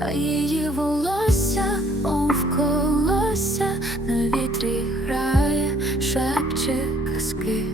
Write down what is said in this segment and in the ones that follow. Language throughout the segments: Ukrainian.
а її волосся, мов колося, на вітрі грає, шепче казки,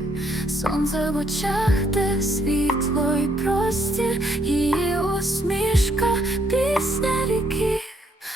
сонце в очах, де світло і простір, її усмішка, пісня ріки,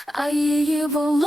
а її волосся,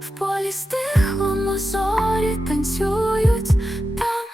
В полі стихлому зорі танцюють. Там,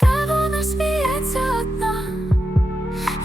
де вона сміється одна,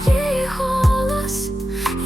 її голос,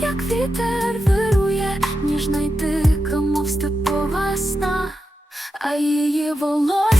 як вітер вирує, ніжна й дика, мов степова сна, а її волосся,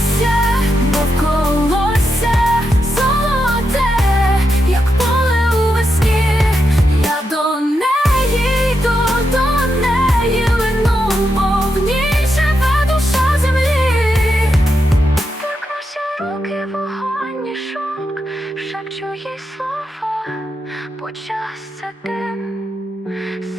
бо час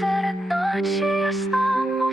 серед ночі ясна, мов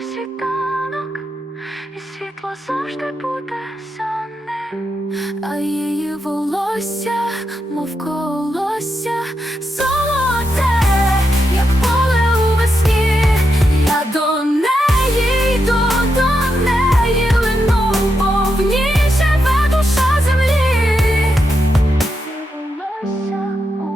і світло завжди буде за а її волосся, мов колося,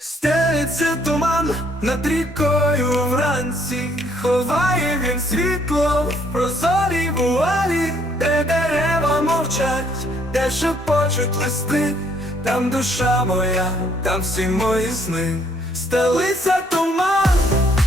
Стелиться туман над рікою вранці, ховає він світло в прозорій вуалі, де дерева мовчать, де шепочуть листи, там душа моя, там всі мої сни. Стелиться туман,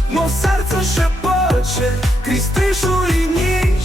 мов серце шепоче, крізь тишу і ніч,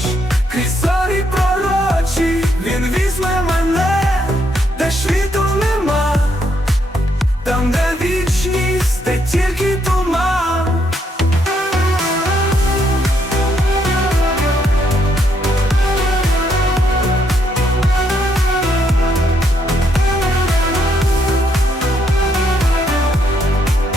крізь зорі пророчі, він візьме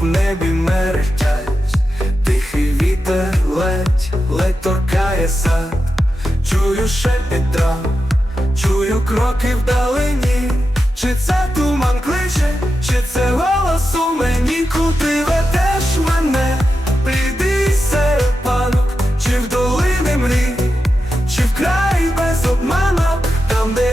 в небі мерехтять, тихий вітер ледь, ледь торкає сад, чую шепіт трав, чую кроки вдалині, чи це туман кличе,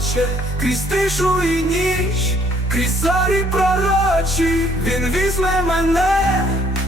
шепоче, крізь тишу і ніч, крізь зорі пророчі, він візьме мене,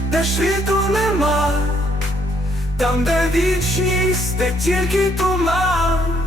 де світу нема, там, де вічність, де тільки туман.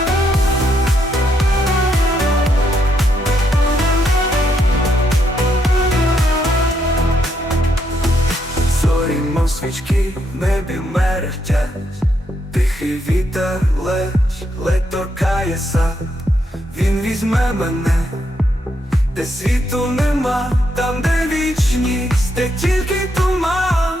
де світу нема, там, де вічність, де тільки туман.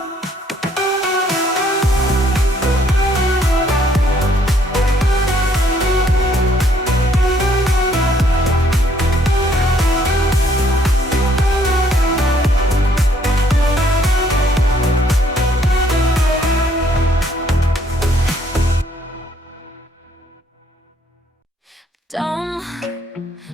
Там,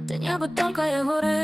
де небо тонкое горе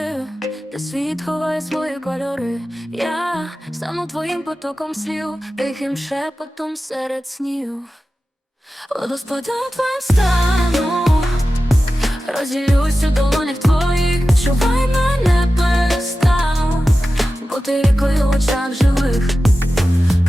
світ ховає свої кольори. Я стану твоїм потоком слів, тихим шепотом серед снів. Водоспадом твоїм стану, розділюсь у долонях твоїх, чувай мене перестану, бути рікою в очах живих.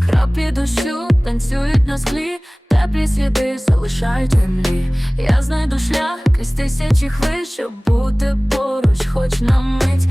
Краплі дощу танцюють на склі, теплі сліди залишають землі. Я знайду шлях крізь тисячі хвиль, щоб бути поруч, хоч на мить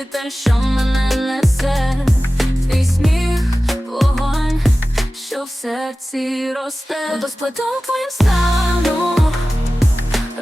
вітер, що мене несе, твій сміх, вогонь, що в серці росте, водоспадом твоїм стану,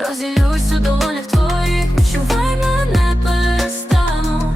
розділюсь у долонях твоїх, відчувай мене перестану.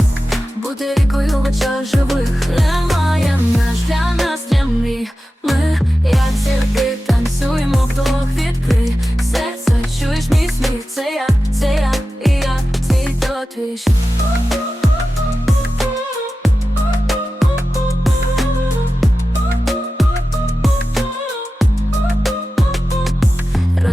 Бути рікою в очах живих немає меж для нас, для мрій Ми, як зірки, танцюємо вдвох відкрий Серце, чуєш мій сміх, це я, це я, і я, твій то твій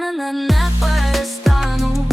мене не перестану,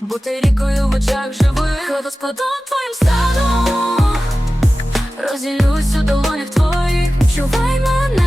бути рікою в очах живих, водоспадом твоїм стану, розділюсь у долонях твоїх, чувай мене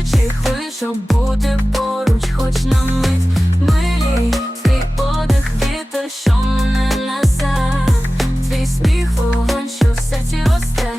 тисячі хвиль, щоб бути поруч, хоч на мить милі. Твій подих, вітер, що мене несе, твій сміх, вогонь, що в серці росте,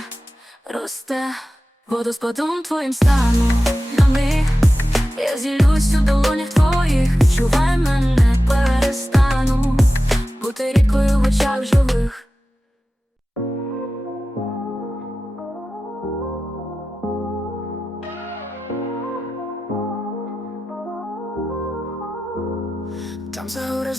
росте. Водоспадом твоїм стану на миг Я зілюсь у долонях твоїх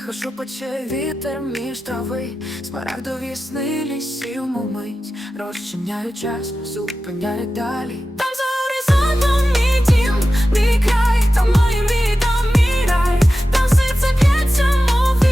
тихо шепоче вітер між трави, смарагдові сни лісів мить, розчиняють час, зупиняють далі. Там за горизонтом мій дім, мій край, там моє мій, там мій рай, там серце б'ється, мов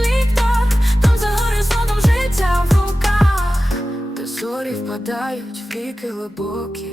ліктар, там за горизонтом життя в руках, де зорі впадають в віки глибокі.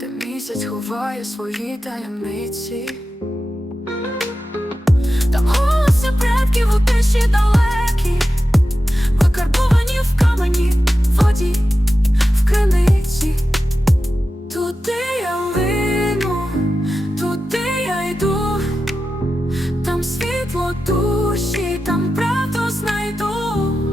Де місяць ховає свої таємниці. Предків у тиші далекі, викарбовані в камені, воді, в криниці. Туди я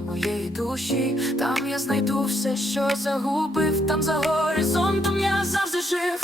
моєї душі. Там я знайду все, що загубив, там за горизонтом я завжди жив.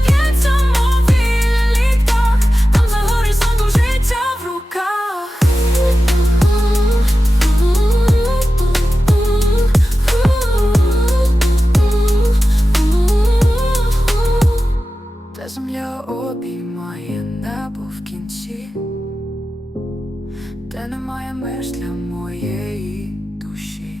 Де немає меж для моєї душі.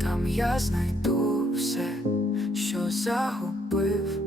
Там я знайду все, що загубив,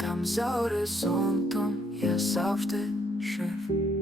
там за горизонтом я завжди жив.